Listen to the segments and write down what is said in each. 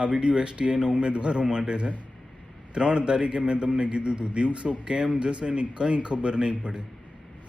આ વીડિયો એસટીઆઈના ઉમેદવારો માટે છે. ત્રણ તારીખે મેં તમને કીધું હતું, દિવસો કેમ જશે એની કંઈ ખબર નહીં પડે.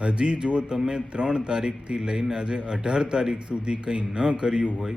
હજી જો તમે ત્રણ તારીખથી લઈને આજે અઢાર તારીખ સુધી કંઈ ન કર્યું હોય,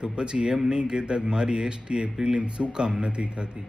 તો પછી એમ નહીં કહેતા કે મારી એસટીઆઈ પ્રિલિમ શું કામ નથી થતી.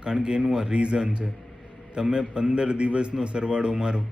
કારણ કે એનું આ રીઝન છે. તમે પંદર દિવસનો સરવાળો મારો.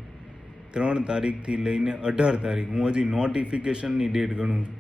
ત્રણ તારીખથી લઈને અઢાર તારીખ. હું હજી નોટિફિકેશનની ડેટ ગણું છું.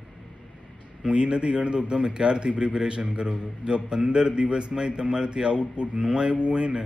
હું એ નથી ગણતો કે તમે ક્યારથી પ્રિપેરેશન કરો છો. જો પંદર દિવસમાંય તમારાથી આઉટપુટ ન આવ્યું હોય ને,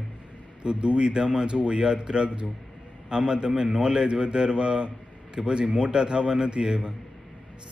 તો દુવિધામાં જુઓ, યાદ રાખજો. આમાં તમે નોલેજ વધારવા કે પછી મોટા થવા નથી આવ્યા.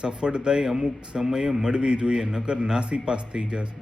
સફળતાએ અમુક સમયે મળવી જોઈએ, નકર નાસીપાસ થઈ જશે.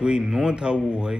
જો એ ન થવું હોય,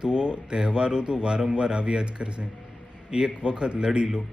તો તહેવારો તો વારંવાર આવ્યા જ કરશે. એક વખત લડી લો.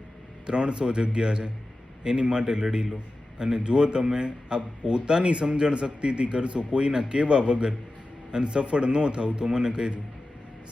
ત્રણસો જગ્યા છે. એની માટે લડી લો. અને જો તમે આ પોતાની સમજણ શક્તિથી કરશો કોઈના કહેવા વગર અને સફળ ન થાવ તો મને કહેજો.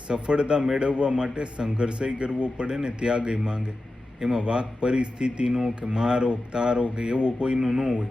સફળતા મેળવવા માટે સંઘર્ષય કરવો પડે ને ત્યાગય માંગે. એમાં વાક પરિસ્થિતિનો કે મારો, તારો કે એવો કોઈનો ન હોય.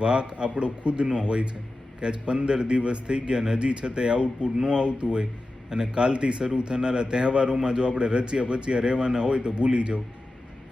વાક આપણો ખુદનો હોય છે કે આજ પંદર દિવસ થઈ ગયા ને હજી છતાંય આઉટપુટ ન આવતું હોય અને કાલથી શરૂ થનારા તહેવારોમાં જો આપણે રચ્યા પચ્યા રહેવાના હોય તો ભૂલી જાઓ.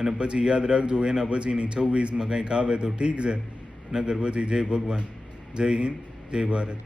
અને પછી યાદ રાખજો, એના પછીની છવ્વીસમાં કંઈક આવે તો ઠીક છે. નગર પછી જય ભગવાન. જય હિન્દ, જય ભારત.